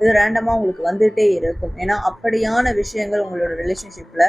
இது ரேண்டமா உங்களுக்கு வந்துகிட்டே இருக்கும். ஏன்னா அப்படியான விஷயங்கள் உங்களோட ரிலேஷன்ஷிப்ல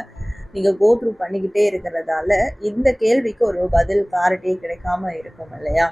நீங்க கோ த்ரூ பண்ணிக்கிட்டே இருக்கிறதால இந்த கேள்விக்கு ஒரு பதில் கிளாரிட்டியே கிடைக்காம இருக்கும் இல்லையா?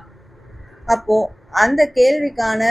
அப்போ அந்த கேள்விக்கான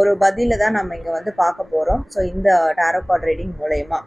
ஒரு பதில தான் நம்ம இங்க வந்து பார்க்க போறோம். ஸோ இந்த டேரோ கார்ட் ரீடிங் மூலயமா.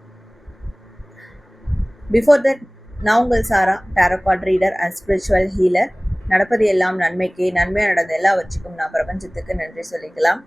பிஃபோர் தட் நான் உங்கள் Sara tarot card reader and spiritual healer நடப்பது எல்லாம் நன்மைக்கு. நன்மையாக நடந்த எல்லாவற்றுக்கும் நான் பிரபஞ்சத்துக்கு நன்றி சொல்லிக்கலாம்.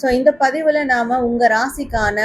ஸோ இந்த பதிவில் நாம் உங்கள் ராசிக்கான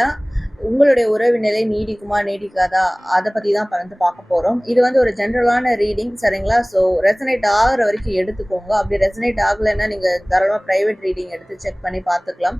உங்களுடைய உறவு நிலை நீடிக்குமா நீடிக்காதா? அதை பற்றி தான் வந்து பார்க்க போகிறோம் இது வந்து ஒரு ஜென்ரலான ரீடிங் சரிங்களா? ஸோ ரெசனேட் ஆகிற வரைக்கும் எடுத்துக்கோங்க. அப்படி ரெசனேட் ஆகலைன்னா நீங்கள் தாராளமாக ப்ரைவேட் ரீடிங் எடுத்து செக் பண்ணி பார்த்துக்கலாம்.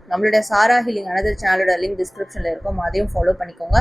நம்மளுடைய சாரா ஹீலிங் அனதர் சேனலோட லிங்க் டிஸ்கிரிப்ஷனில் இருக்கும். அதையும் ஃபாலோ பண்ணிக்கோங்க.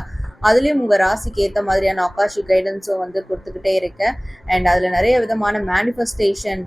அதுலேயும் உங்கள் ராசிக்கு ஏற்ற மாதிரியான ஆகாஷி கைடன்ஸும் வந்து கொடுத்துக்கிட்டே இருக்கேன். அண்ட் அதில் நிறைய விதமான மேனிஃபெஸ்டேஷன்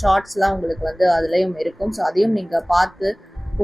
ஷார்ட்ஸ்லாம் உங்களுக்கு வந்து அதுலேயும் இருக்கும். ஸோ அதையும் நீங்கள் பார்த்து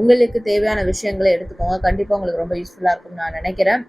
உங்களுக்கு தேவையான விஷயங்களை எடுத்துக்கோங்க. கண்டிப்பாக உங்களுக்கு ரொம்ப யூஸ்ஃபுல்லாக இருக்கும்னு நான் நினைக்கிறேன்.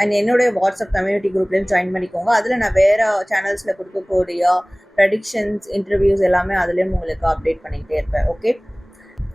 அண்ட் என்னுடைய வாட்ஸ்அப் கம்யூனிட்டி குரூப்லேயும் ஜாயின் பண்ணிக்கோங்க. அதில் நான் வேறு சேனல்ஸில் கொடுக்கக்கூடிய ப்ரெடிக்ஷன்ஸ் இன்டர்வியூஸ் எல்லாமே அதுலேயும் உங்களுக்கு அப்டேட் பண்ணிக்கிட்டே இருப்பேன். ஓகே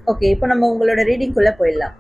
ஓகே இப்போ நம்ம உங்களோட ரீடிங்குள்ளே போயிடலாம்.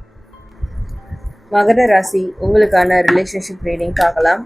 மகர ராசி உங்களுக்கான ரிலேஷன்ஷிப் ரீடிங் பார்க்கலாம்.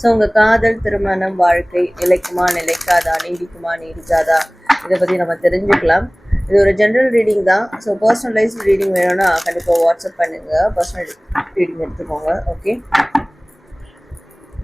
ஸோ உங்கள் காதல் திருமணம் வாழ்க்கை நிலைக்குமா நிலைக்காதா நீடிக்குமா நீடிக்காதா இதை பற்றி நம்ம தெரிஞ்சுக்கலாம். இது ஒரு ஜென்ரல் ரீடிங் தான். ஸோ பர்சனலைஸ் ரீடிங் வேணும்னா கண்டிப்பாக வாட்ஸ்அப் பண்ணுங்கள் பர்சனல் ரீடிங் எடுத்துக்கோங்க ஓகே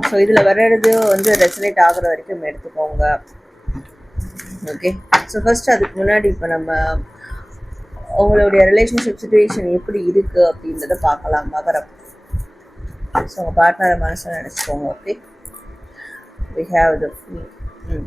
ஸோ இதில் வர்றது வந்து ரெசனேட் ஆகுற வரைக்கும் எடுத்துக்கோங்க ஓகே ஸோ ஃபஸ்ட் அதுக்கு முன்னாடி இப்போ நம்ம உங்களுடைய ரிலேஷன்ஷிப் சுச்சுவேஷன் எப்படி இருக்கு அப்படின்றத பார்க்கலாம். மகரம். ஸோ உங்கள் பார்ட்னரை மனசில் நினச்சிக்கோங்க ஓகே வி ஹாவ் த ம்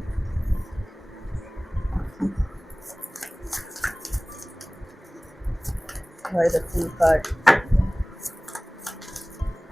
Why the full card?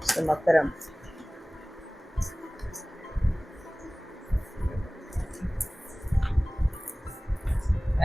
So மகரம்.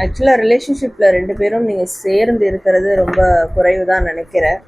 ஆக்சுவலாக ரிலேஷன்ஷிப்பில் ரெண்டு பேரும் நீங்கள் சேர்ந்து இருக்கிறது ரொம்ப குறைவு தான் நினைக்கிறேன்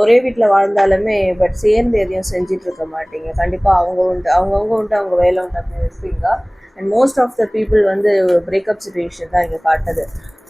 ஒரே வீட்டில் வாழ்ந்தாலுமே பட் சேர்ந்து எதையும் செஞ்சிட்டு இருக்க மாட்டீங்க. கண்டிப்பாக அவங்க உண்டு அவங்கவுங்க உண்டு அவங்க வேலை உண்டு அப்படின்னு இருப்பீங்க. And most of the people வந்து பிரேக்கப் சுச்சுவேஷன் தான் இங்கே காட்டுது.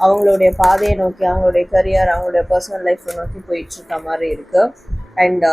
அவங்களுடைய பாதையை நோக்கி அவங்களுடைய கரியர் அவங்களுடைய பர்சனல் லைஃப்பை நோக்கி போயிட்டு இருக்க மாதிரி இருக்குது அண்ட்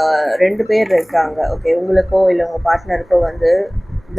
ரெண்டு பேர் இருக்காங்க. ஓகே உங்களுக்கோ இல்லை உங்கள் பார்ட்னருக்கோ வந்து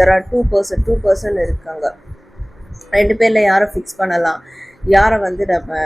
there are two person two person இருக்காங்க. ரெண்டு பேரில் யாரை ஃபிக்ஸ் பண்ணலாம்? யாரை வந்து நம்ம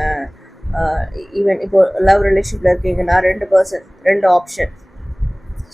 ஈவன் இப்போ லவ் ரிலேஷன்ஷிப்பில் இருக்கீங்கன்னா ரெண்டு பர்சன் ரெண்டு ஆப்ஷன்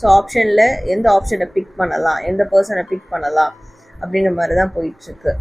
ஸோ ஆப்ஷனில் எந்த ஆப்ஷனை பிக் பண்ணலாம்? எந்த பர்சனை பிக் பண்ணலாம்? அப்படிங்கிற மாதிரி தான் போயிட்டுருக்கு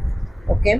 ஓகே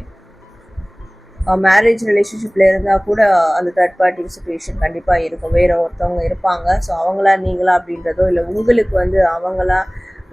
மேரேஜ் ரிலேஷன்ஷிப்பில் இருந்தால் கூட அந்த தேர்ட் பார்ட்டி சுச்சுவேஷன் கண்டிப்பாக இருக்கும். வேறு ஒருத்தவங்க இருப்பாங்க. ஸோ அவங்களா நீங்களா அப்படின்றதோ இல்லை உங்களுக்கு வந்து அவங்களா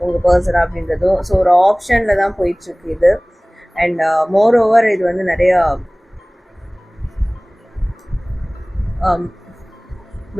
உங்கள் பர்சனா அப்படின்றதோ ஸோ ஒரு ஆப்ஷனில் தான் போயிட்டுருக்கு இது. அண்ட் மோர் ஓவர் இது வந்து நிறைய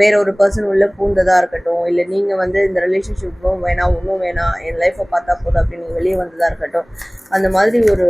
வேற ஒரு பர்சன் உள்ள பூந்ததா இருக்கட்டும் இல்லை நீங்க வந்து இந்த ரிலேஷன்ஷிப்பும் வேணாம் ஒன்றும் வேணாம் என் லைஃப்பை பார்த்தா போதும் அப்படின்னு வெளியே வந்ததா இருக்கட்டும் அந்த மாதிரி ஒரு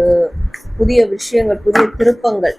புதிய விஷயங்கள் புதிய திருப்பங்கள்.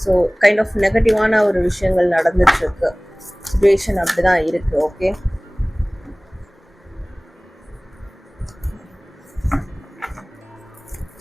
ஸோ கைண்ட் ஆஃப் நெகட்டிவான ஒரு விஷயங்கள் நடந்துட்டுருக்கு இருக்கு. சுச்சுவேஷன் அப்படிதான் இருக்கு ஓகே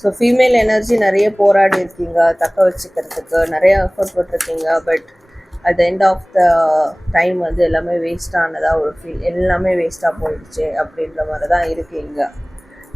ஸோ ஃபீமேல் எனர்ஜி நிறைய போராடி இருக்கீங்க தக்க வச்சுக்கிறதுக்கு நிறைய எஃபர்ட் போட்டிருக்கீங்க but at the end of the time வந்து எல்லாமே வேஸ்ட் ஒரு ஃபீல் எல்லாமே வேஸ்ட்டாக போயிடுச்சு அப்படின்ற மாதிரி தான் இருக்கீங்க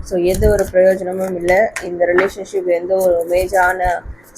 ஸோ எந்த ஒரு பிரயோஜனமும் இல்லை. இந்த ரிலேஷன்ஷிப் எந்த ஒரு மேஜான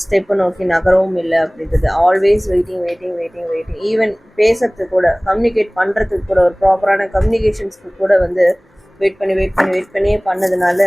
ஸ்டெப்பை நோக்கி நகரவும் இல்லை அப்படின்றது. Always waiting waiting waiting waiting even பேசுறதுக்கு கூட கம்யூனிகேட் பண்ணுறதுக்கு கூட ஒரு ப்ராப்பரான கம்யூனிகேஷன்ஸ்க்கு கூட வந்து வெயிட் பண்ணி வெயிட் பண்ணி வெயிட் பண்ணியே பண்ணதுனால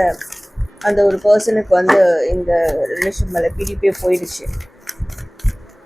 அந்த ஒரு பர்சனுக்கு வந்து இந்த ரிலேஷன் மேலே பிடிப்பே போயிடுச்சு.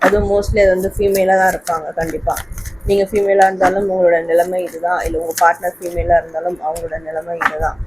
அதுவும் மோஸ்ட்லி அது வந்து ஃபீமேலாக தான் இருப்பாங்க கண்டிப்பாக நீங்கள் ஃபீமேலாக இருந்தாலும் உங்களோட நிலைமை இதுதான். இல்லை உங்கள் பார்ட்னர் ஃபீமேலாக இருந்தாலும் அவங்களோட நிலைமை இதுதான்.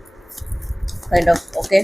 கைண்ட் ஆஃப் ஓகே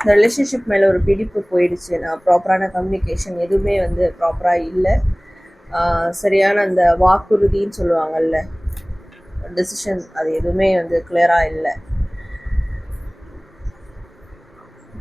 இந்த ரிலேஷன்ஷிப் மேலே ஒரு பிடிப்பு போயிடுச்சு. நான் ப்ராப்பரான கம்யூனிகேஷன் எதுவுமே வந்து ப்ராப்பராக இல்லை. சரியான அந்த வாக்குறுதின்னு சொல்லுவாங்கல்ல டெசிஷன் அது எதுவுமே வந்து கிளியராக இல்லை.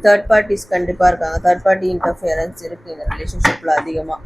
தேர்ட் பார்ட்டிஸ் கண்டிப்பாக இருக்காங்க. தேர்ட் பார்ட்டி இன்டர்ஃபியரன்ஸ் இருக்குது இந்த ரிலேஷன்ஷிப்பில் அதிகமாக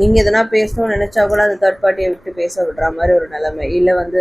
நீங்கள் எதனா பேசணும்னு நினச்சா கூட அந்த தேர்ட் பார்ட்டியை விட்டு பேச விடுற மாதிரி ஒரு நிலைமை. இல்லை வந்து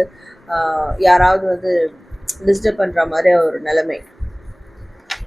யாராவது வந்து டிஸ்டர்ப் பண்ணுற மாதிரி ஒரு நிலைமை.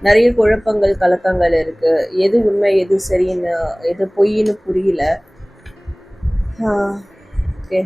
நிறைய குழப்பங்கள் கலக்கங்கள் இருக்குது எது உண்மை எது சரின்னு எது பொய்ன்னு புரியல. ஓகே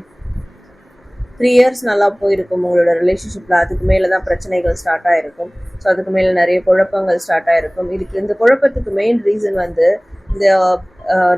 த்ரீ இயர்ஸ் நல்லா போயிருக்கும். உங்களோட ரிலேஷன்ஷிப்பில் அதுக்கு மேலே தான் பிரச்சனைகள் ஸ்டார்ட் ஆகிருக்கும் ஸோ அதுக்கு மேலே நிறைய குழப்பங்கள் ஸ்டார்ட் ஆகிருக்கும் இதுக்கு இந்த குழப்பத்துக்கு மெயின் ரீசன் வந்து இந்த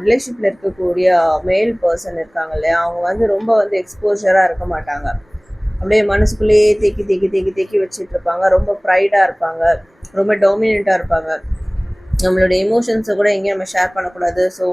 ரிலேஷன்ஷிப்பில் இருக்கக்கூடிய மேல் பர்சன் இருக்காங்க இல்லையா? அவங்க வந்து ரொம்ப வந்து எக்ஸ்போஜராக இருக்க மாட்டாங்க. அப்படியே மனசுக்குள்ளேயே தேக்கி தேக்கி தேக்கி தேக்கி வச்சுட்டு இருப்பாங்க. ரொம்ப ப்ரைடாக இருப்பாங்க. ரொம்ப டாமினண்ட்டாக இருப்பாங்க. நம்மளோட எமோஷன்ஸை கூட எங்கேயும் நம்ம ஷேர் பண்ணக்கூடாது. ஸோ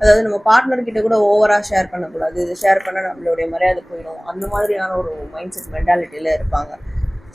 அதாவது நம்ம பார்ட்னர்கிட்ட கூட ஓவராக ஷேர் பண்ணக்கூடாது. இது ஷேர் பண்ணால் நம்மளுடைய மரியாதை போயிடும். அந்த மாதிரியான ஒரு மைண்ட் செட் மென்டாலிட்டியில் இருப்பாங்க.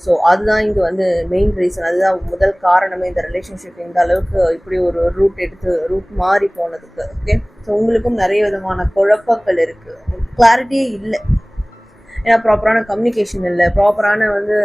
ஸோ அதுதான் இங்கே வந்து மெயின் ரீசன் அதுதான் முதல் காரணமே இந்த ரிலேஷன்ஷிப் இந்த அளவுக்கு இப்படி ஒரு ரூட் எடுத்து ரூட் மாறி போனதுக்கு. ஓகே ஸோ உங்களுக்கும் நிறைய விதமான குழப்பங்கள் இருக்குது கிளாரிட்டியே இல்லை. ஏன்னா ப்ராப்பரான கம்யூனிகேஷன் இல்லை. ப்ராப்பரான வந்து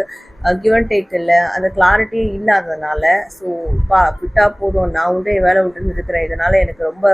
கிவ் அண்ட் டேக் இல்லை. அந்த கிளாரிட்டியே இல்லாததுனால ஸோ பா விட்டா போதும். நான் உண்டு என் வேலை விட்டுன்னு இருக்கிறேன். இதனால் எனக்கு ரொம்ப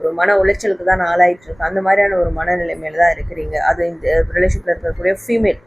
ஒரு மன உளைச்சலுக்கு தான் நான் ஆளாயிட்டு இருக்கேன். அந்த மாதிரியான ஒரு மனநிலைமையில தான் இருக்கிறீங்க. அது இந்த ரிலேஷன்ல இருக்கக்கூடிய ஃபீமேல்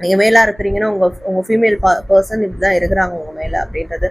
நீங்கள் மேலாக இருக்கிறீங்கன்னா உங்கள் உங்கள் ஃபீமேல் பர்சன் இப்படி தான் இருக்கிறாங்க உங்கள் மேலே அப்படின்றது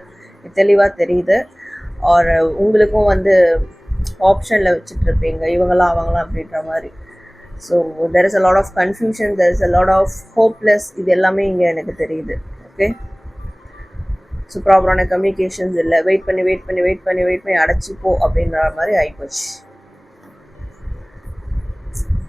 தெளிவாக தெரியுது. ஒரு உங்களுக்கும் வந்து ஆப்ஷனில் வச்சுட்டு இருப்பீங்க. இவங்களாம் அவங்களாம் அப்படின்ற மாதிரி. So there is a lot of confusion there is a lot of hopeless இது எல்லாமே இங்கே எனக்கு தெரியுது. ஓகே ஸோ ப்ராப்பரான கம்யூனிகேஷன்ஸ் இல்லை. வெயிட் பண்ணி வெயிட் பண்ணி வெயிட் பண்ணி வெயிட் பண்ணி அடைச்சிப்போ அப்படின்ற மாதிரி ஆகிப்போச்சு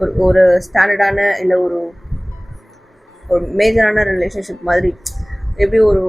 ஒரு ஒரு ஸ்டாண்டர்டான இல்லை ஒரு ஒரு மேஜரான ரிலேஷன்ஷிப் மாதிரி எப்படி ஒரு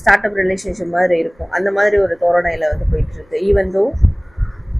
ஸ்டார்ட் அப் ரிலேஷன்ஷிப் மாதிரி இருக்கும். அந்த மாதிரி ஒரு தோரணையில் வந்து போயிட்டுருக்கு. Even though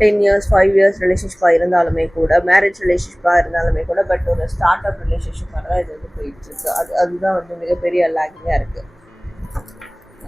ten years five years ரிலேஷன்ஷிப்பாக இருந்தாலுமே கூட மேரேஜ் ரிலேஷன்ஷிப்பாக இருந்தாலுமே கூட பட் ஒரு ஸ்டார்ட் அப் ரிலேஷன்ஷிப் தான் இது வந்து போயிட்டுருக்கு. அது அதுதான் வந்து மிகப்பெரிய லேக்கிங்காக இருக்குது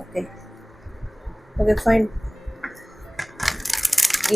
ஓகே ஓகே ஃபைன்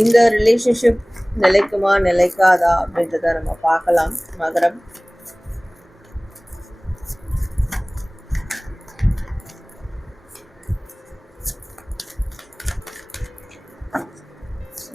இந்த ரிலேஷன்ஷிப் நிலைக்குமா நிலைக்காதா அப்படின்றத நம்ம பார்க்கலாம். மகரம்.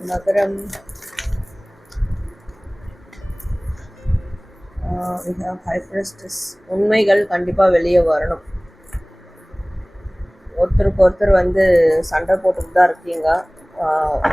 மகரம் உண்மைகள் கண்டிப்பாக வெளியே வரணும் ஒருத்தருக்கு ஒருத்தர் வந்து சண்டை போட்டுட்டு தான் இருக்கீங்க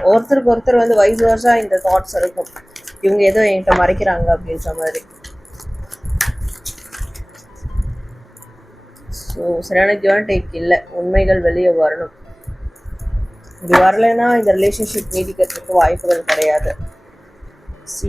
ஒருத்தருக்கு ஒருத்தர் வந்து வயசு வருஷம் இந்த தாட்ஸ் இருக்கும் இவங்க ஏதோ என்கிட்ட மறைக்கிறாங்க அப்படின்ற மாதிரி ஸோ சரியான கிவன் டேக் இல்லை உண்மைகள் வெளியே வரணும் இது வரலைன்னா இந்த ரிலேஷன்ஷிப் நீடிக்கிறதுக்கு வாய்ப்புகள் கிடையாது. சி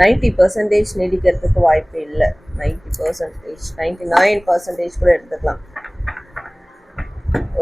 நைன்டி பர்சன்டேஜ் நீடிக்கிறதுக்கு வாய்ப்பு இல்லை. Ninety percentage ninety nine percentage கூட எடுத்துக்கலாம்.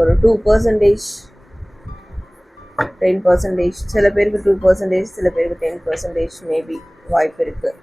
ஒரு டூ பர்சன்டேஜ் டென் பர்சன்டேஜ் சில பேருக்கு டூ பர்சன்டேஜ் சில பேருக்கு டென் பர்சன்டேஜ் மேபி வாய்ப்பு இருக்குது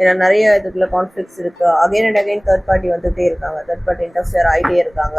ஏன்னா நிறைய இதுக்குள்ள கான்ஃப்ளிக்ஸ் இருக்குது again and again third party வந்துகிட்டே இருக்காங்க. தேர்ட் பார்ட்டி இன்டர்ஃபியர் ஆகிட்டே இருக்காங்க.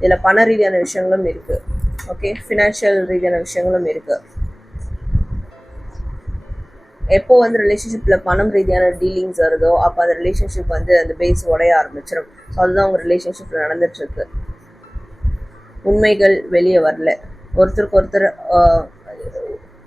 இதில் பண ரீதியான விஷயங்களும் இருக்குது ஓகே ஃபினான்ஷியல் ரீதியான விஷயங்களும் இருக்குது எப்போ வந்து ரிலேஷன்ஷிப்பில் பணம் ரீதியான டீலிங்ஸ் வருதோ அப்போ அந்த ரிலேஷன்ஷிப் வந்து அந்த பேஸ் உடைய ஆரம்பிச்சிடும் ஸோ அதுதான் உங்கள் ரிலேஷன்ஷிப்பில் நடந்துட்டுருக்கு. உண்மைகள் வெளியே வரல. ஒருத்தருக்கு ஒருத்தர்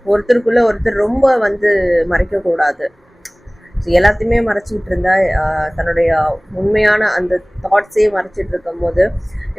ஒருத்தருக்குள்ளே ஒருத்தர் ரொம்ப வந்து மறைக்கக்கூடாது. ஸோ எல்லாத்தையுமே மறைச்சிக்கிட்டு இருந்தா தன்னுடைய உண்மையான அந்த தாட்ஸே மறைச்சிட்டு இருக்கும் போது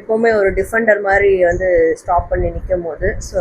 எப்போவுமே ஒரு டிஃபெண்டர் மாதிரி வந்து ஸ்டாப் பண்ணி நிற்கும் போது ஸோ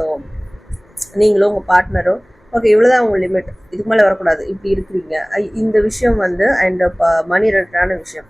நீங்களும் உங்கள் பார்ட்னரும் ஓகே இவ்வளோதான் உங்கள் லிமிட் இதுக்கு மேலே வரக்கூடாது. இப்படி இருக்கிறீங்க. இந்த விஷயம் வந்து அண்ட் மணி ரிலேட்டடான விஷயம்.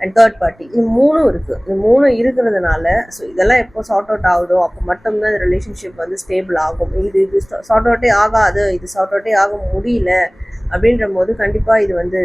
அண்ட் தேர்ட் பார்ட்டி இது மூணும் இருக்குது இது மூணும் இருக்கிறதுனால ஸோ இதெல்லாம் எப்போ சார்ட் அவுட் ஆகுதோ அப்போ மட்டும்தான் இந்த ரிலேஷன்ஷிப் வந்து ஸ்டேபிள் ஆகும். இது இது சார்ட் அவுட்டே ஆகாது. இது சார்ட் அவுட்டே ஆக முடியல. அப்படின்ற போது கண்டிப்பாக இது வந்து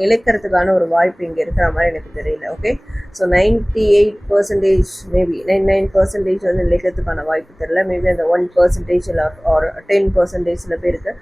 நிலைக்கிறதுக்கான ஒரு வாய்ப்பு இங்கே இருக்கிற மாதிரி எனக்கு தெரியல okay so ninety eight percentage maybe nine nine percentage வந்து நிலைக்கிறதுக்கான வாய்ப்பு தெரியல. மேபி அந்த ஒன் பர்சன்டேஜ் இல்லை ஒரு டென் பர்சன்டேஜ் சில பேருக்கு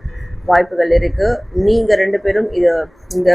வாய்ப்புகள் இருக்குது நீங்கள் ரெண்டு பேரும் இது இந்த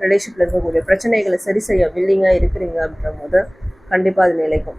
ரிலேஷன்ஷிப்பில் இருக்கக்கூடிய பிரச்சனைகளை சரி செய்ய வில்லிங்காக இருக்கிறீங்க அப்படின்ற போது கண்டிப்பாக அது நிலைக்கும்.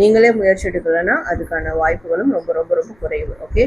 நீங்களே முயற்சி எடுக்கலைன்னா அதுக்கான வாய்ப்புகளும் ரொம்ப ரொம்ப ரொம்ப குறைவு ஓகே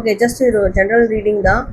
ஓகே ஜஸ்ட் இது ஒரு ஜென்ரல் ரீடிங் தான்.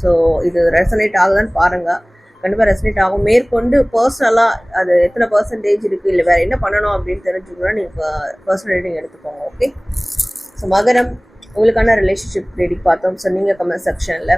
ஸோ இது ரெசனேட் ஆகுதான்னு பாருங்கள் கண்டிப்பாக ரெசனேட் ஆகும். மேற்கொண்டு பர்சனலாக அது எத்தனை பர்சன்டேஜ் இருக்குது இல்லை வேறு என்ன பண்ணணும் அப்படின்னு தெரிஞ்சுக்கணும்னா நீங்கள் பர்சனல் ரீடிங் எடுத்துக்கோங்க ஓகே ஸோ மகரம் உங்களுக்கான ரிலேஷன்ஷிப் ரீடிங் பார்த்தோம். ஸோ நீங்கள் கமெண்ட் செக்ஷனில்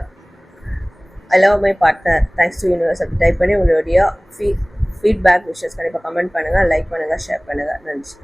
I love my partner thanks to universe அப்படி டைப் பண்ணி உங்களுடைய ஃபீ ஃபீட்பேக் விஷஸ் கண்டிப்பாக கமெண்ட் பண்ணுங்கள் லைக் பண்ணுங்கள் ஷேர் பண்ணுங்கள் நன்றி.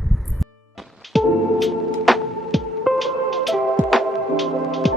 Música